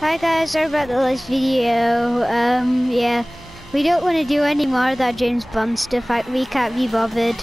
Hi guys, sorry about the last video. Um, yeah, we don't want to do any more of that James Bond stuff. I, we can't be bothered.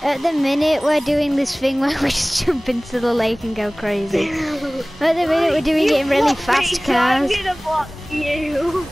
At the minute, we're doing this thing where we just jump into the lake and go crazy. At the minute, we're doing it in really fast cars. I'm gonna block you.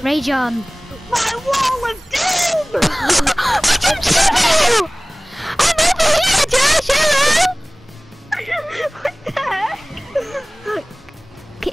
Rage on. My wall of doom! I jumped you! I'm over here,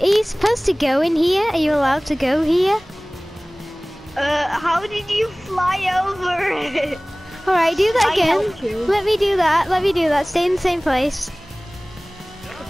Are you supposed to go in here? Are you allowed to go here? Uh, how did you fly over it? Alright, do that I again. Let me do that. Let me do that. Stay in the same place.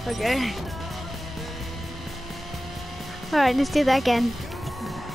Okay. Alright, let's do that again.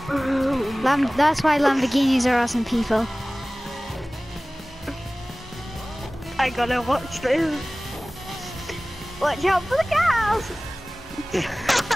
Lam that's why Lamborghinis are awesome people. I gotta watch this. Watch out for the cows!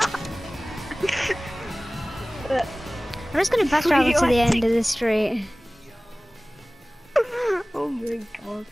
I'm just gonna fast travel to the end of the street. oh my god.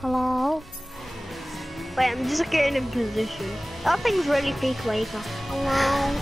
Hello? Wait, I'm just getting in position. That thing's really peak later. Hello?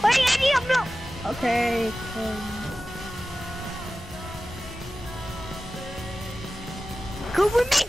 Wait, Eddie, I'm not. Okay. Um... Go with me,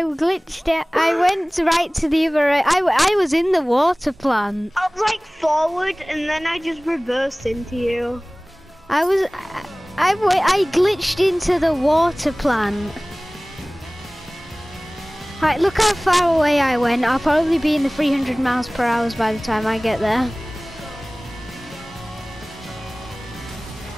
I glitched it, I went right to the other, I, I was in the water plant. I was like forward and then I just reversed into you. I was, I, I, I glitched into the water plant. Right, look how far away I went. I'll probably be in the 300 miles per hour by the time I get there.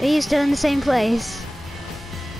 Are you still in the same place?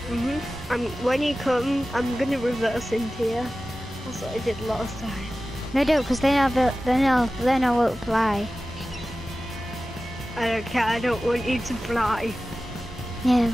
Mhm. I'm when you come, I'm gonna reverse into you. That's what I did last time. No, don't, because then I'll, then I'll, then I won't fly. I don't care. I don't want you to fly. Yeah.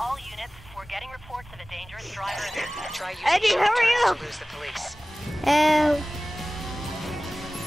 All units, we're getting reports of a dangerous driver in this. Try using Eddie, hurry up! lose the police. Oh.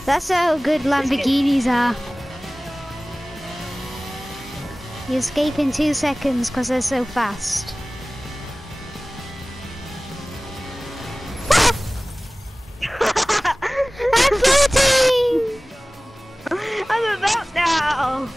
That's how good Lamborghinis are. You escape in two seconds because they're so fast. I'm floating! I'm about now.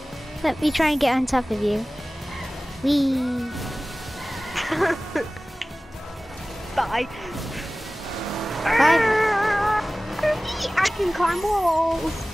Let me try and get on top of you. Whee! Bye. Bye. I can climb walls.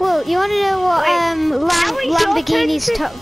Well, you want to know what Wait, um, Lam- now it's your Lamborghini's to- top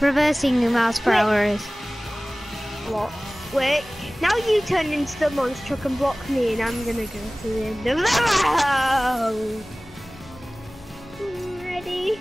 reversing miles per Wait. hour is? What? Wait. Now you turn into the monster truck and block me, and I'm gonna go to the end of the road. Ready?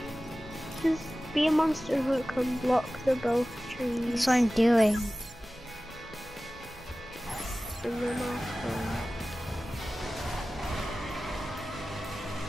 Just be a monster who can block the both trees. That's what I'm doing.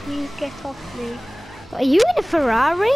Please get off me. Are you in a Ferrari?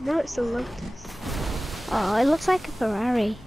No, it's a Lotus. Oh, it looks like a Ferrari.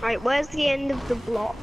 Right, where's the end of the block?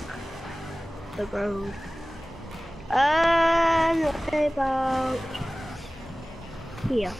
The road. Uh, let's about here.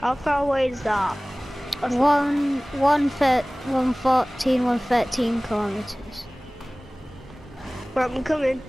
How far away is that? One, one, thir- one fourteen, one thirteen kilometers. Right, I'm coming.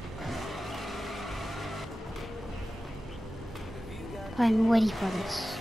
I'm ready for this.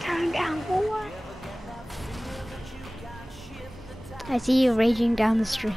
Turn down for what? I see you raging down the street.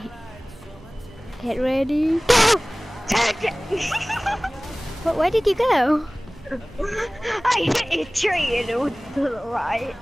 Get ready. But where did you go? I hit a tree and it went to the right.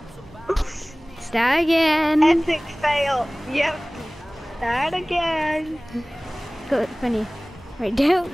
Start again. Epic fail. Yep. Start again. Good, funny. Right, don't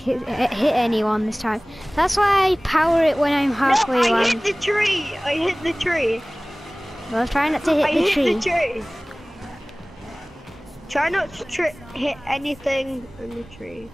hit, hit anyone this time. That's why I power it when I'm halfway no, I along. hit the tree. I hit the tree. Well, try not to hit I the hit tree. the tree. Try not to tri- hit anything in the tree.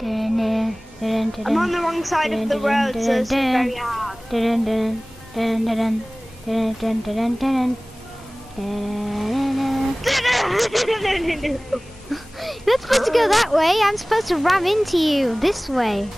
I'm on the wrong side of the road, so it's very hard. Dun, dun, dun, dun, dun. Dun-dun-dun. You're not supposed to go that way. I'm supposed to ram into you this way.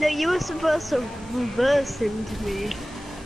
no, you were supposed to reverse into me.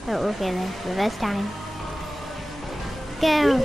Oh, okay then. Reverse time. Go.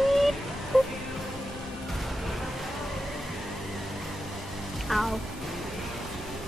Ow.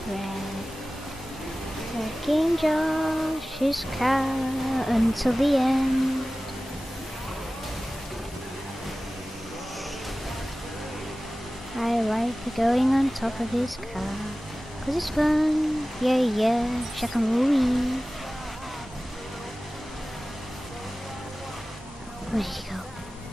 Red. Taking Josh's car until the end. I like going on top of his car. Cause it's fun. Yeah, yeah. Shakamooey. Where did he go?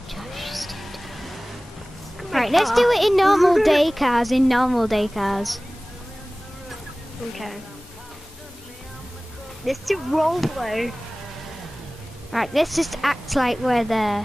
Josh is dead. Right, let's do it in normal day cars, in normal day cars. Okay. Let's do roleplay. Right, let's just act like we're there.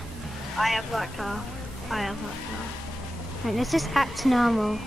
I have that car. I have that car. Right, let's just act normal.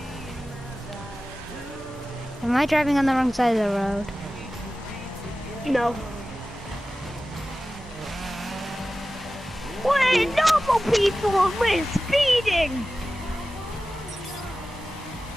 Am I driving on the wrong side of the road? No. We're normal people we're speeding.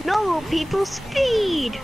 Normal people speed.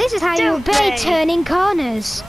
This is how you obey they? turning corners.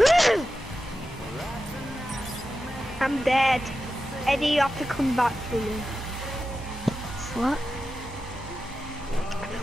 I'm dead. Eddie, you have to come back for me. What?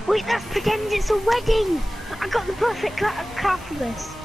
Wait, let's pretend it's a wedding. I got the perfect car, car for this.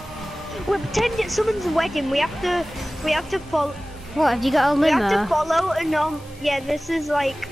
We pretend it's someone's wedding. We have to, we have to follow. What, have you got a We have to follow a norm. Yeah, this is like,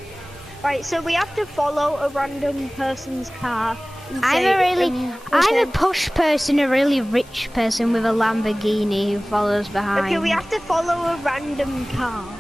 right. So we have to follow a random person's car. I'm a really, and I'm a posh person, a really rich person with a Lamborghini who follows behind. Okay, we have to follow a random car.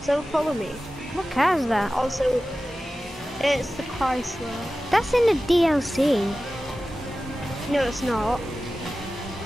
So follow me. What car is that? Also, it's the Chrysler. That's in the DLC. No, it's not.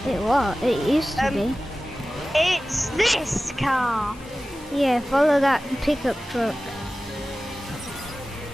It was. It used to Um, be. It's this car. Yeah, follow that pickup truck.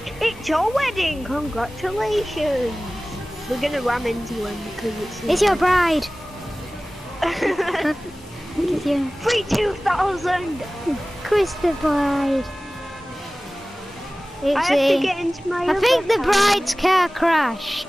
It's your wedding. Congratulations. We're gonna ram into him because it's. It's your bride. It's your Free two thousand. Chris the bride. I have to get into my. I think the bride's car crashed.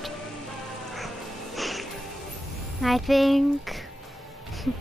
I think.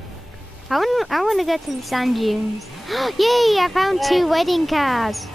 I want. I want to go to the sand dunes. Yay! I found two wedding cars.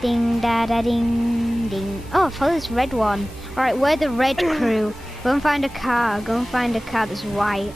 Ding da da ding ding. Oh, follow this red one. All right, we're the red crew. Go and find a car. Go and find a car that's white.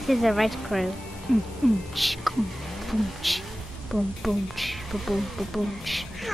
This is the red crew. Mm, mm, boom, boom, boom, boom, boom, boom, boom, boom,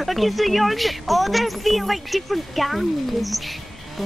Okay, so you're. boom, In, ch, oh, boom, there's boom, like different gangs.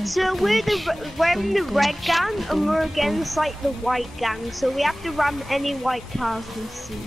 So we're the we're in the red gang and we're against like the white gang. So we have to ram any white cars we see.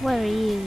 Where are you?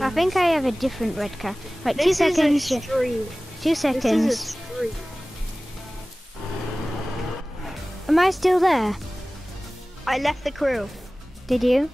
I think I have a different red car. Right, two seconds. is a street. Two This seconds. Am I still there? I left the crew. Did you?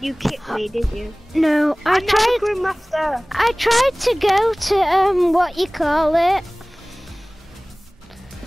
You kicked me, didn't you? No, I I'm tried. the crew master. I tried to go to um what you call it.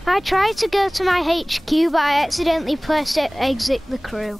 I tried to go to my HQ, but I accidentally pressed it, exit the crew.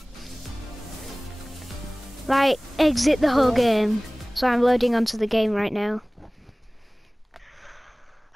Like exit the whole game. So I'm loading onto the game right now.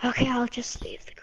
Okay, I'll just leave the